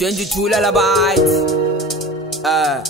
22 lullabies. Uh,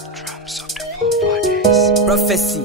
prophecy.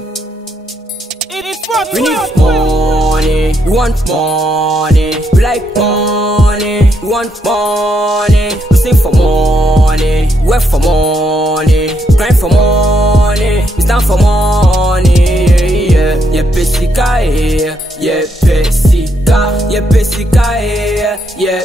We need money, we want money, we like money, we want money, we sing for money, We work for money, grind for money, we stand for money, yeah, yeah, yeah, pesika, yeah, yeah, pesika, yeah, pesika, yeah, yeah,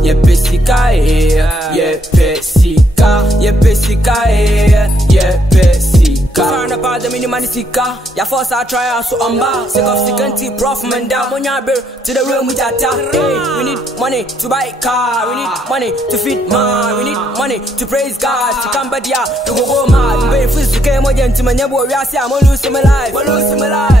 pesika, eh, yeah, pesika, yeah, yeah, pesika, yeah, pesika, yeah, yeah, pesika. Turn about the mini money sika, ya force I try out so I'm back. Sick of security, prof man down, when you bear to the room with that Hey, we need money to buy car, we need money to feed man, we need money to praise God. To come back here, to go go mad. Pay physical eh, more than to my neighbor, we are saying I'm losing my life, I'm losing my life.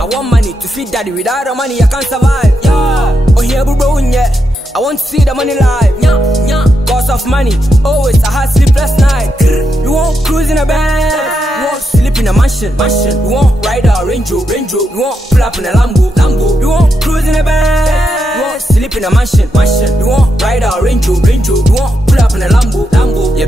I want money to feed daddy, without the money I can't survive. Yeah, oh here bro, yeah. I want to see the money live. Yeah, yeah. Cause of money, always I had sleepless night. You want cruise in a bed, you want sleep in a mansion, mansion. You want ride a Range Rover, Range Rover. You want pull up in a Lambo, Lambo. You want cruise in a bed, you want sleep in a mansion, mansion. You want ride a Range Rover, Range Rover. You want pull up in a Lambo, Lambo. Yeah,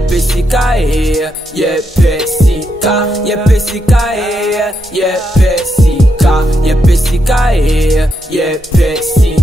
pesika, yeah, yeah, pesika, yeah, pesika, yeah, yeah, pesika, yeah, pesika, yeah, yeah, pesika,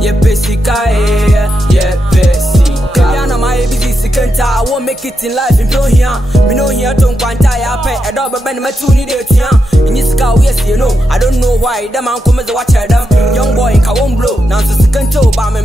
yeah, pesika, eh, eh, yeah, yeah, pesika. Yeah, na my busy sikenta, I won't make it in life blow here. Me know here don't quanta ya pay a dog, but ben my two need it here. In this car, yes, you know, I don't know why. Them man come as a them. Young boy in Kawon blow. Now so sikento, but I'm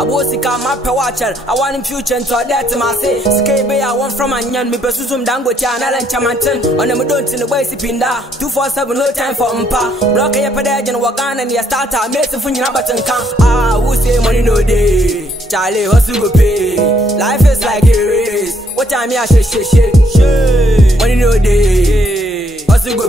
in better than them. I was sick of my pay watcher. I want in future to that to my say. Skate I want from a young me pursue some dango channel and chamanton. On them don't in the way sipinda. 247 no time for umpa. Block a pedage and wagan and your starter. Mason for your button can. Ah, who say money no day? Charlie, hustle go pay. Life is like a race. What time ya shake shake shake shake. Money no day. Hustle go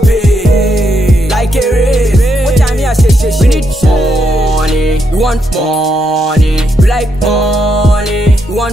pay. Like a race. What time ya shake shake shake. We need money. We want money.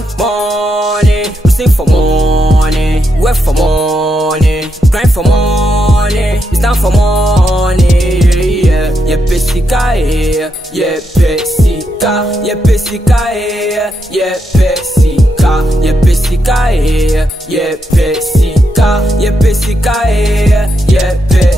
Like money. We sing for money. Work for money. Grind for money. We stand for money. Yeah, yeah, pesika, yeah, yeah, pesika, yeah, pesika, yeah, yeah, pesika, yeah, pesika, yeah, yeah, pesika, yeah, pesika, yeah, yeah, pesika.